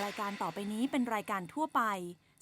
รายการต่อไปนี้เป็นรายการทั่วไป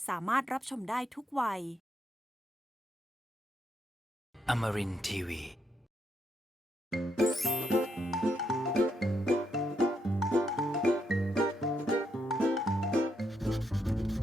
สามารถรับชมได้ทุกวัย Amarin Tiwi.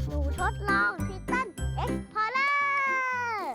หนูทดลองทิตันเอ็กพอร์เลอร์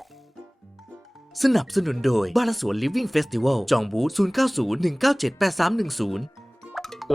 สนับสนุนโดย บ้านและสวน Living Festival จองบูธ 0901978310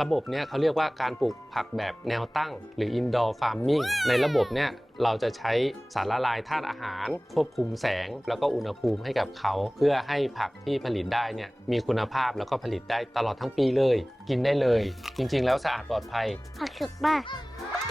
ระบบเนี่ยเขาเรียกว่าการปลูกผักแบบแนวตั้ง หรือ indoor farming ในระบบเนี่ยเราจะใช้สารละลายธาตุอาหาร ควบคุมแสง แล้วก็อุณหภูมิให้กับเขา เพื่อให้ผักที่ผลิตได้เนี่ยมีคุณภาพแล้วก็ผลิตได้ตลอดทั้งปีเลย กินได้เลย จริง ๆ แล้วสะอาดปลอดภัยผักสุกมาก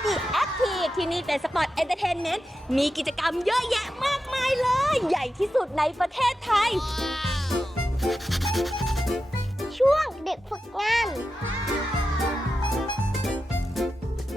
ดีแอคทีฟที่นี่เป็นสปอร์ตเอนเตอร์เทนเมนต์มีกิจกรรมเยอะแยะมากมายเลย ใหญ่ที่สุดในประเทศไทย ช่วงเด็กฝึกงาน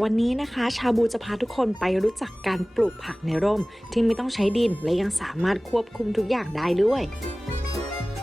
วันนี้นะคะ ชาบูจะพาทุกคนไปรู้จักการปลูกผักในร่ม ที่ไม่ต้องใช้ดินและยังสามารถควบคุมทุกอย่างได้ด้วย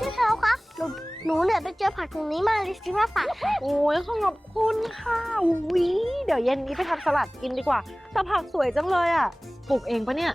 พี่เท้าคะหนูหนูเนี่ยไปเจอผักตรงนี้มาเลยซื้อมาฝากค่ะโอ้ยขอบคุณค่ะอุ้ยเดี๋ยวเย็นนี้ไปทำสลัดกินดีกว่าแต่ผักสวยจังเลยอะปลูกเองปะเนี่ย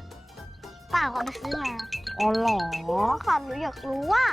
เปล่าเอาไปซื้อมาอ๋อเหรออ๋อค่ะหนูอยากรู้ว่า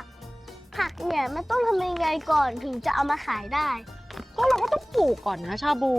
ผักเนี่ยมันต้องทำยังไงก่อนถึงจะเอามาขายได้ ก็เราก็ต้องปลูกก่อนนะชาบู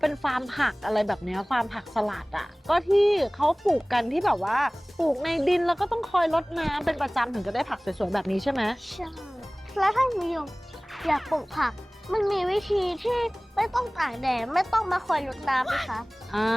เป็นฟาร์มผักอะไรแบบเนี้ยฟาร์มผักสลัดอะ ก็ที่เขาปลูกกันที่แบบว่าปลูกในดินแล้วก็ต้องคอยรดน้ำเป็นประจำถึงจะได้ผักสวยๆแบบนี้ใช่ไหมใช่ แล้วถ้าหนูอยากอยากปลูกผัก มันมีวิธีที่ ไม่ต้องตากแดดไม่ต้องมาคอยรดน้ำไหมคะอ่า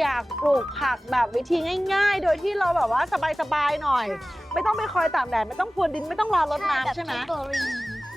อยากปลูกผักแบบวิธีง่าย ๆ โดยที่เราแบบว่าสบายๆหน่อย ไม่ต้องไปคอยตากแดดไม่ต้องพรวนดินไม่ต้องรอรดน้ำใช่ไหมแบบเทคโนโลยี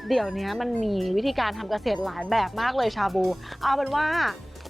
เดี๋ยวนี้มันมีวิธีการทำเกษตรหลายแบบมากเลยชาบู เอาเป็นว่า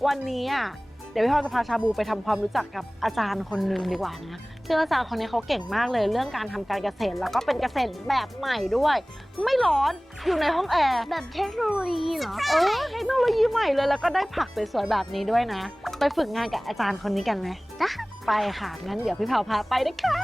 วันนี้อะเดี๋ยวพี่พ่อจะพาชาบูไปทำความรู้จักกับอาจารย์คนหนึ่งดีกว่านะ ซึ่งอาจารย์คนนี้เขาเก่งมากเลยเรื่องการทำการเกษตร แล้วก็เป็นเกษตรแบบใหม่ด้วย ไม่ร้อนอยู่ในห้องแอร์แบบเทคโนโลยีเหรอเออเทคโนโลยีใหม่เลยแล้วก็ได้ผักสวยๆแบบนี้ด้วยนะ ไปฝึกงานกับอาจารย์คนนี้กันไหมได้ไปค่ะงั้นเดี๋ยวพี่เผาพาไปด้วยค่ะ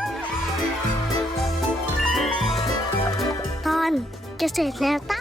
ตอนเกษตรแนวตั้ง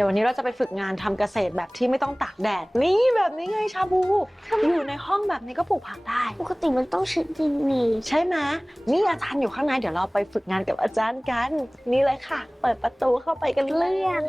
ดี๋ยววันนี้เราจะไปฝึกงานทำเกษตรแบบที่ไม่ต้องตากแดด นี่แบบนี้ไงชาบู อยู่ในห้องแบบนี้ก็ปลูกผักได้ ปกติมันต้องใช้ดินนี่ ใช่ไหมนี่อาจารย์อยู่ข้างในเดี๋ยวเราไปฝึกงานกับอาจารย์กัน นี่เลยค่ะ เปิดประตูเข้าไปกันเลยเลื่อน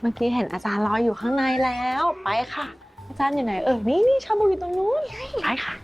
เมื่อกี้เห็นอาจารย์รออยู่ข้างในแล้ว ไปค่ะ อาจารย์อยู่ไหนเออนี่นี่ชาบูอยู่ตรงนู้นไปค่ะ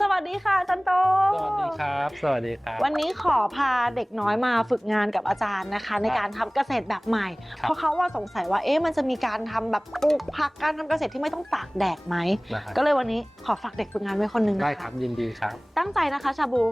สวัสดีค่ะอาจารย์โตสวัสดีครับ สวัสดีครับ วันนี้ขอพาเด็กน้อยมาฝึกงานกับอาจารย์นะคะ ในการทำเกษตรแบบใหม่ ครับเพราะเขาว่าสงสัยว่าเอ๊ะมันจะมีการทำแบบปลูกผักการทำเกษตรที่ไม่ต้องตากแดดไหมนะครับ ก็เลยวันนี้ขอฝากเด็กฝึกงานไว้คนหนึงนะะได้ครับยินดีครับ ตั้งใจนะคะชาบู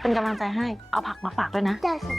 เป็นกำลังใจให้เอาผักมาฝากด้วยนะ ได้ค่ะ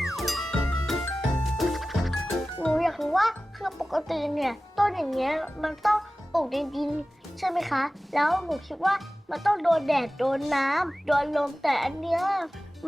หนูอยากรู้ว่าคือปกติเนี่ยต้นอย่างเงี้ยมันต้องปลูกในดิน ใช่ไหมคะ แล้วหนูคิดว่ามันต้องโดนแดดโดนน้ำโดนลมแต่อันเนี้ย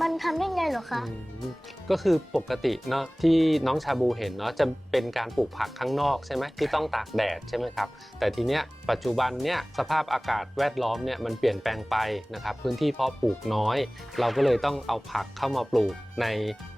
มันทำได้ไงเหรอคะอืมก็คือปกติเนาะที่น้องชาบูเห็นเนาะจะเป็นการปลูกผักข้างนอกใช่ไหมที่ต้องตากแดดใช่ไหมครับแต่ทีเนี้ยปัจจุบันเนี่ยสภาพอากาศแวดล้อมเนี่ยมันเปลี่ยนแปลงไปนะครับพื้นที่เพาะปลูกน้อย เราก็เลยต้องเอาผักเข้ามาปลูกใน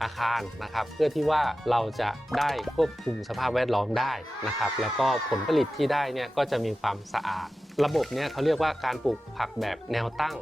อาคารนะครับ เพื่อที่ว่าเราจะได้ควบคุมสภาพแวดล้อมได้นะครับ แล้วก็ผลผลิตที่ได้เนี่ยก็จะมีความสะอาด ระบบเนี่ยเขาเรียกว่าการปลูกผักแบบแนวตั้ง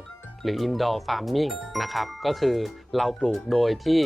หรือ indoor farming นะครับ ก็คือเราปลูกโดยที่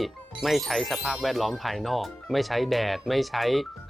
ไม่ใช้สภาพแวดล้อมภายนอก ไม่ใช้แดด ไม่ใช้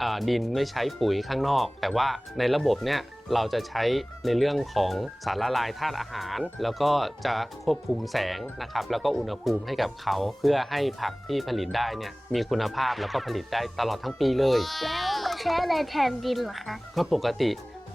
อ่าดิน ไม่ใช้ปุ๋ยข้างนอก แต่ว่าในระบบเนี่ยเราจะใช้ในเรื่องของสารละลายธาตุอาหาร แล้วก็จะควบคุมแสงนะครับ แล้วก็อุณหภูมิให้กับเขาเพื่อให้ผักที่ผลิตได้เนี่ยมีคุณภาพแล้วก็ผลิตได้ตลอดทั้งปีเลย แล้วมันใช้อะไรแทนดินเหรอคะ ก็ปกติ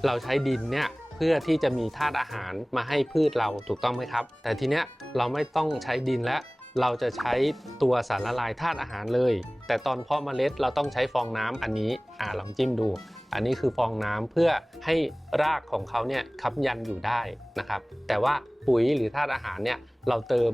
เราใช้ดินเนี่ย เพื่อที่จะมีธาตุอาหารมาให้พืชเราถูกต้องไหมครับ แต่ทีเนี้ยเราไม่ต้องใช้ดินแล้วเราจะใช้ตัวสารละลายธาตุอาหารเลย แต่ตอนเพาะเมล็ดเราต้องใช้ฟองน้ำอันนี้อ่าลองจิ้มดู อันนี้คือฟองน้ำเพื่อให้รากของเขาเนี่ยค้ำยันอยู่ได้นะครับ แต่ว่าปุ๋ยหรือธาตุอาหารเนี่ยเราเติม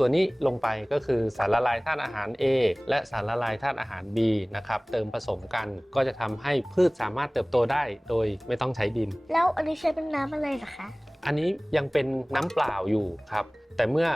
ตัวนี้ลงไปก็คือสารละลายธาตุอาหาร A และสารละลายธาตุอาหาร B นะครับเติมผสมกันก็จะทำให้พืชสามารถเติบโตได้โดยไม่ต้องใช้ดิน แล้วอันนี้ใช้เป็นน้ำอะไรเหรอคะ อันนี้ยังเป็นน้ำเปล่าอยู่ครับ แต่เมื่อ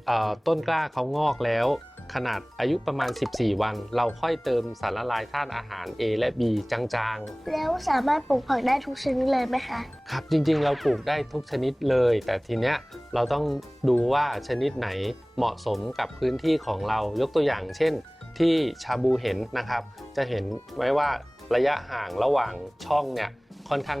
เออต้นกล้าเขางอกแล้ว ขนาดอายุประมาณ 14 วัน เราค่อยเติมสารละลายธาตุอาหาร A และ B จางๆแล้วสามารถปลูกผักได้ทุกชนิดเลยไหมคะครับจริงๆ เราปลูกได้ทุกชนิดเลย แต่ทีเนี้ยเราต้องดูว่าชนิดไหนเหมาะสมกับพื้นที่ของเรายกตัวอย่าง เช่น ที่ชาบูเห็นนะครับ จะเห็นไว้ว่าระยะห่างระหว่างช่องเนี่ยค่อนข้าง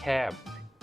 แคบ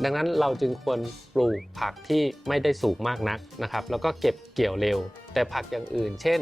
ดังนั้นเราจึงควรปลูกผักที่ไม่ได้สูงมากนักนะครับ แล้วก็เก็บเกี่ยวเร็ว แต่ผักอย่างอื่น เช่น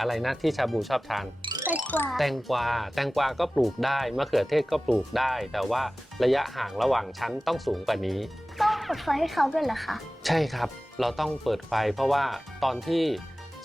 อะไรนะที่ชาบูชอบทานไปกว่าแตงกวา แตงกวาก็ปลูกได้มะเขือเทศก็ปลูกได้ แต่ว่าระยะห่างระหว่างชั้นต้องสูงกว่านี้ ต้องเปิดไฟให้เขาด้วยเหรอคะ ใช่ครับ เราต้องเปิดไฟ เพราะว่าตอนที่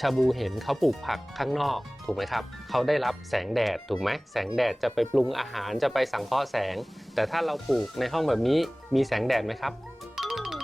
ชาบูเห็นเขาปลูกผักข้างนอกถูกไหมครับ เขาได้รับแสงแดดถูกไหมแสงแดดจะไปปรุงอาหารจะไปสังเคราะห์แสง แต่ถ้าเราปลูกในห้องแบบนี้มีแสงแดดไหมครับ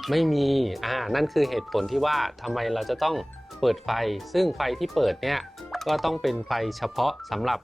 ไม่มีอ่านั่นคือเหตุผลที่ว่าทำไมเราจะต้อง เปิดไฟ ซึ่งไฟที่เปิดเนี่ยก็ต้องเป็นไฟเฉพาะสำหรับ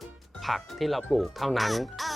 ผักที่เราปลูกเท่านั้น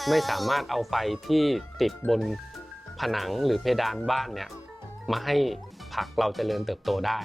ไม่สามารถเอาไฟที่ติดบนผนังหรือเพดานบ้านเนี่ยมาให้ผักเราเจริญเติบโตได้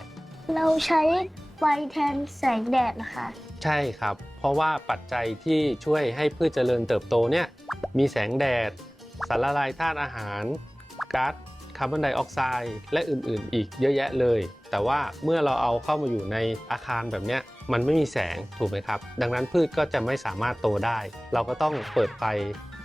เราใช้ไฟแทนแสงแดดนะคะ ใช่ครับ เพราะว่าปัจจัยที่ช่วยให้พืชเจริญเติบโตเนี่ยมีแสงแดด สารละลายธาตุอาหารก๊าซคาร์บอนไดออกไซด์และอื่นๆ อีกเยอะแยะเลย แต่ว่าเมื่อเราเอาเข้ามาอยู่ในอาคารแบบเนี้ยมันไม่มีแสงถูกไหมครับ ดังนั้นพืชก็จะไม่สามารถโตได้ เราก็ต้องเปิดไฟ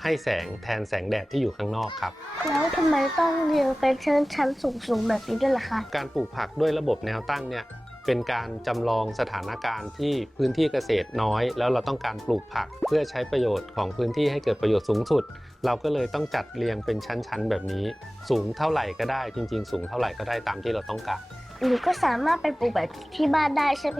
ให้แสงแทนแสงแดดที่อยู่ข้างนอกครับ แล้วทำไมต้องเรียงเป็นชั้นชั้นสูงสูงๆแบบนี้ด้วยล่ะคะการปลูกผักด้วยระบบแนวตั้งเนี่ยเป็นการจำลองสถานการณ์ที่พื้นที่เกษตรน้อย แล้วเราต้องการปลูกผักเพื่อใช้ประโยชน์ของพื้นที่ให้เกิดประโยชน์สูงสุด เราก็เลยต้องจัดเรียงเป็นชั้นๆแบบนี้ สูงเท่าไหร่ก็ได้จริง ๆ สูงเท่าไหร่ก็ได้ตามที่เราต้องการ หนูก็สามารถไปปลูกแบบที่บ้านได้ใช่ไหม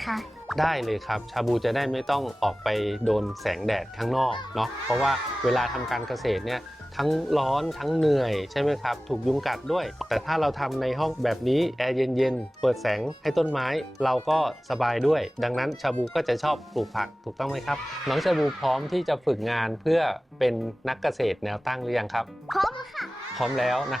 คะ ได้เลยครับ ชาบูจะได้ไม่ต้องออกไปโดนแสงแดดข้างนอกเนาะเพราะว่าเวลาทำการเกษตรเนี่ยทั้งร้อนทั้งเหนื่อยใช่ไหมครับ ถูกยุงกัดด้วย แต่ถ้าเราทำในห้องแบบนี้แอร์เย็นๆ เปิดแสงให้ต้นไม้เราก็สบายด้วย ดังนั้นชาบูก็จะชอบปลูกผักถูกต้องไหมครับ น้องชาบูพร้อมที่จะฝึกงานเพื่อเป็นนักเกษตรแนวตั้งหรือยังครับ พร้อมแล้วค่ะ พร้อมแล้วนะ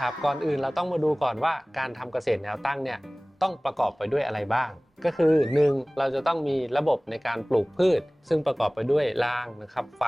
ครับ ก่อนอื่นเราต้องมาดูก่อนว่าการทำเกษตรแนวตั้งเนี่ย ต้องประกอบไปด้วยอะไรบ้าง ก็คือ 1. เราจะต้องมีระบบในการปลูกพืช ซึ่งประกอบไปด้วยรางนะครับไฟ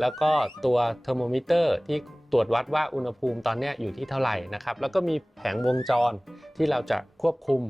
แล้วก็ตัวเทอร์โมมิเตอร์ที่ตรวจวัดว่าอุณหภูมิตอนนี้อยู่ที่เท่าไหร่นะครับแล้วก็มีแผงวงจรที่เราจะควบคุม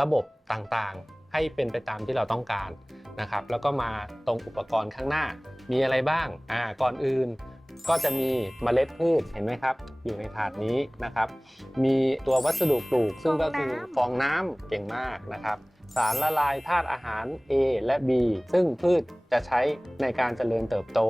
ระบบต่างๆ ให้เป็นไปตามที่เราต้องการนะครับแล้วก็มาตรงอุปกรณ์ข้างหน้ามีอะไรบ้างอ่าก่อนอื่น ก็จะมีเมล็ดพืชเห็นไหมครับ อยู่ในถาดนี้นะครับ มีตัววัสดุปลูกซึ่งก็คือฟองน้ำเก่งมากนะครับ สารละลายธาตุอาหาร A และ B ซึ่งพืชจะใช้ในการเจริญเติบโต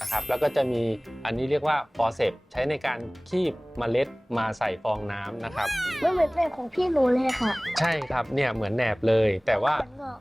นะครับแล้วก็จะมีอันนี้เรียกว่าฟอเซปใช้ในการคีบเมล็ดมาใส่ฟองน้ำนะครับไม่เหมือนแบบของพี่หนูเลยค่ะ ใช่ครับเนี่ยเหมือนแหนบเลย แต่ว่ามันงอก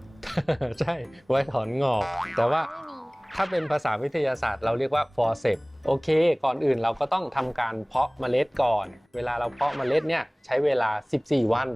ใช่ไว้ถอนงอก แต่ว่าไม่มี ถ้าเป็นภาษาวิทยาศาสตร์เราเรียกว่า forceps โอเค ก่อนอื่นเราก็ต้องทำการเพาะเมล็ดก่อน เวลาเราเพาะเมล็ดเนี่ยใช้เวลา 14 วัน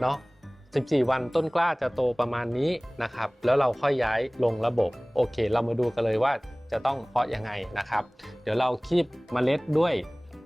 เนาะ14 วันต้นกล้าจะโตประมาณนี้นะครับ แล้วเราค่อยย้ายลงระบบ โอเค เรามาดูกันเลยว่าจะต้องเพาะยังไงนะครับ เดี๋ยวเราคีบเมล็ดด้วย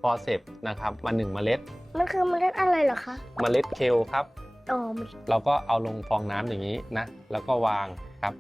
forceps นะครับมา1เมล็ด มันคือเมล็ดอะไรเหรอคะเมล็ดเคลครับอ๋อมันเราก็เอาลงฟองน้ำอย่างนี้นะ แล้วก็วางครับ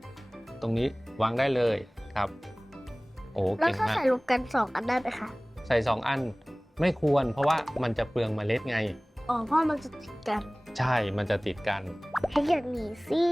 ตรงนี้วางได้เลย ครับ โอ้แล้วเก่งถ้ามาก ใส่รวมกันสองอันได้ไหมคะใส่ 2 อันไม่ควร เพราะว่ามันจะเปลืองเมล็ดไง อ๋อเพราะมันจะติดกันใช่มันจะติดกัน ให้อย่างนี้สิ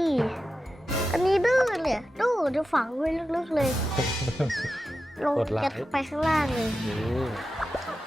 อันนี้ดื้อเนี่ยดื้อจะฝังไว้ลึกๆเลย ลงกดไลค์ยัดไปข้างล่างเลยอืม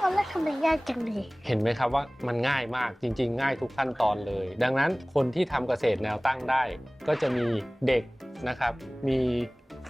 ตอนแรกทำไมยากจังเลยเห็นไหมครับว่ามันง่ายมากจริง ๆ ง่ายทุกขั้นตอนเลย ดังนั้นคนที่ทำเกษตรแนวตั้งได้ ก็จะมีเด็กนะครับ มี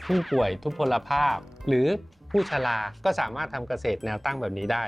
ผู้ป่วยทุพพลภาพ หรือผู้ชรา ก็สามารถทำเกษตรแนวตั้งแบบนี้ได้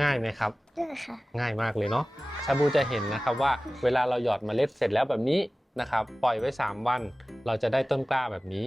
ง่ายไหมครับ ได้ค่ะ ง่ายมากเลยเนาะชาบูจะเห็นนะครับว่าเวลาเราหยอดเมล็ดเสร็จแล้วแบบนี้นะครับ ปล่อยไว้ 3 วัน เราจะได้ต้นกล้าแบบนี้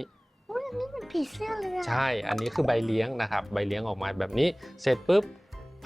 มันผีเสื้อเลยอะใช่ อันนี้คือใบเลี้ยงนะครับ ใบเลี้ยงออกมาแบบนี้ เสร็จปุ๊บ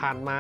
ผ่านมา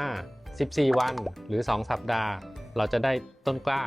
14 วันหรือ 2 สัปดาห์ เราจะได้ต้นกล้า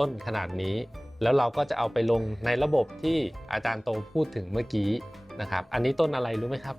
ต้นขนาดนี้ แล้วเราก็จะเอาไปลงในระบบที่อาจารย์โตพูดถึงเมื่อกี้ นะครับ อันนี้ต้นอะไรรู้ไหมครับ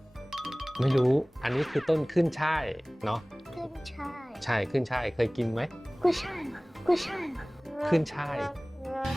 ไม่รู้ อันนี้คือต้นขึ้นช่ายเนาะ ขึ้นช่ายใช่ขึ้นช่ายเคยกินไหมกุ้ยช่ายเหรอกุ้ยช่ายเหรอขึ้นช่าย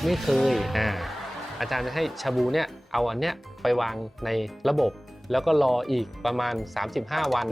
ไม่เคย อ่า อาจารย์จะให้ชาบูเนี่ย เอาอันเนี้ยไปวางในระบบ แล้วก็รออีกประมาณ 35 วัน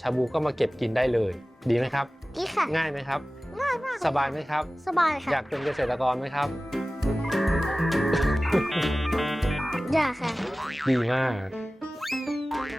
ชาบูก็มาเก็บกินได้เลย ดีไหมครับ ดีค่ะ ง่ายไหมครับ ง่ายมากเลสบายไหมครับ สบายค่ะ อยากเป็นเกษตรกรไหมครับ อยากค่ะ ดีมาก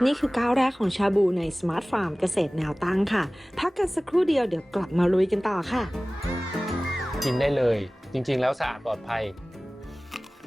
นี่คือก้าวแรกของชาบูในสมาร์ทฟาร์มเกษตรแนวตั้งค่ะ พักกันสักครู่เดียวเดี๋ยวกลับมาลุยกันต่อค่ะ กินได้เลย จริง ๆ แล้วสะอาดปลอดภัย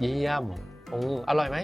เยี่ยมอืมอร่อยไหม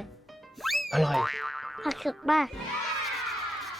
อร่อย ผักสุดมาก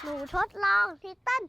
หนูทดลองทิตัน